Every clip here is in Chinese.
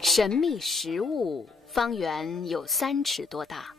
神秘石物，方圆有三尺多大，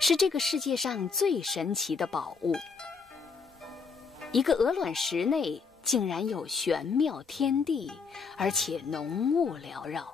是这个世界上最神奇的宝物。一个鹅卵石内竟然有玄妙天地，而且浓雾缭绕。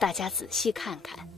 大家仔细看看，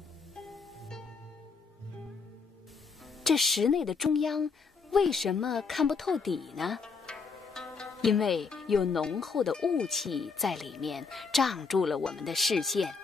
这石内的中央为什么看不透底呢？因为有浓厚的雾气在里面障住了我们的视线。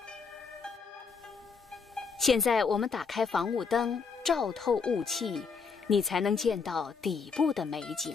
现在我们打开防雾灯，照透雾气，你才能见到底部的美景。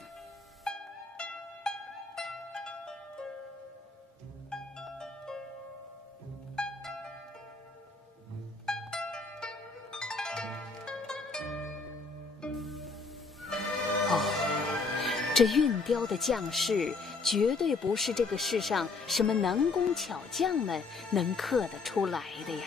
这运雕的匠士绝对不是这个世上什么能工巧匠们能刻得出来的呀。